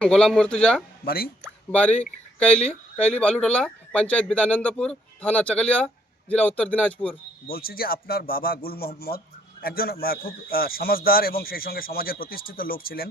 গোলাম মুরতুজা বাড়ি? বাড়ি কাইলি কাইলি বালুটলা পঞ্চায়েত বিদানন্দপুর থানা চাকালিয়া জেলা উত্তর দিনাজপুর। বলছি যে আপনার বাবা গুল মোহাম্মদ একজন খুব সমাজদার এবং সেই সঙ্গে সমাজের প্রতিষ্ঠিত লোক ছিলেন।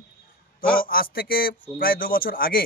তো হ্যাঁ। আজ থেকে প্রায় দু বছর আগে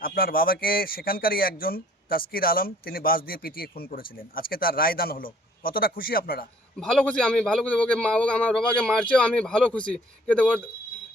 আপনার বাবাকে সেখানকারই একজন তাস্কির আলম তিনি বাস দিয়ে পিটিয়ে খুন করেছিলেন। আজকে তার রায় দান হলো। কতটা খুশি আপনারা? ভালো খুশি আমি ভালো খুশি। ওকে মা ওকে আমার বাবাকে মারছেও আমি ভালো খুশি। কিন্তু ওর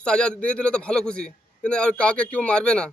সাজা দিয়ে দিলে তো ভালো খুশি। কিন্তু আর কাউকে কেউ মারবে না।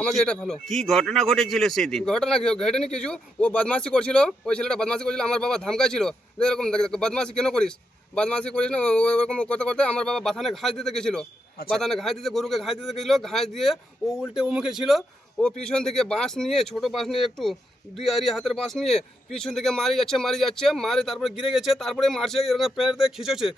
আমাকে এটা ভালো। কি ঘটনা ঘটেছিল সেদিন? ঘটনা ঘটেনি কিছু। ও বদমাশি করছিল ওই ছেলেটা বদমাশি করছিল আমার বাবা ধামকাছিল যে এরকম দেখ- বদমাশি কেন করিস? বদমাশি করিস না ও- ওরকম করতে করতে আমার বাবা বাথানে ঘাস দিতে গেছিল। আচ্ছা। বাথানে ঘাস দিতে গরুকে ঘাস দিতে গেছিল ঘাস দিয়ে ও উল্টে উমুখে ছিল। ও পিছন থেকে বাঁশ নিয়ে ছোট বাঁশ নিয়ে একটু দুই আড়ি হাতের বাঁশ নিয়ে পিছন থেকে মারি যাচ্ছে মারি যাচ্ছে মারি তারপরে গিরে গেছে তারপরে মারছে এরকম প্যাঁড়তে খিঁচোছে।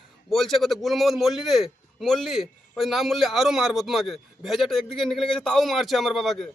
বলছে কত গুলমদ মল্লি রে। মল্লি ওই না মরলে আরও মারবো তোমাকে। ভেজাটা একদিকে নিকলে গেছে তাও মারছে আমার বাবাকে।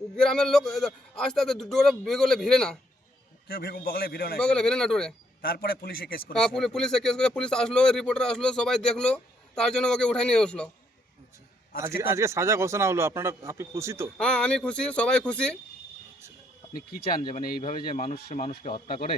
গ্রামের লোক আস্তে আস্তে ডোরে বেগলে ভিড়ে না। কেউ বগলে ভিড়ে নাই বেগলে ভিড়ে না ডোরে। তারপরে পুলিশে কেস হ্যাঁ পুলিশে কেস করে পুলিশ আসলো রিপোর্টার আসলো সবাই দেখল তার জন্য ওকে উঠাই নিয়ে আসলো আজকে আজকে আজকে সাজা ঘোষণা হলো আপনারা আপনি খুশি তো? হ্যাঁ আমি খুশি সবাই খুশি। আপনি কি চান যে মানে এইভাবে যে মানুষ মানুষকে হত্যা করে?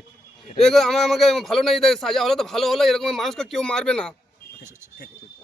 আমার আমাকে ভালো নেই দেয় সাজা হলো তো ভালো হলো এরকম মানুষকে কেউ মারবে না।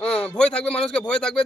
হ্যাঁ ভয় থাকবে মানুষকে ভয় থাকবে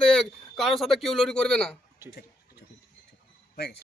কারোর সাথে কেউ লড়ি করবে না।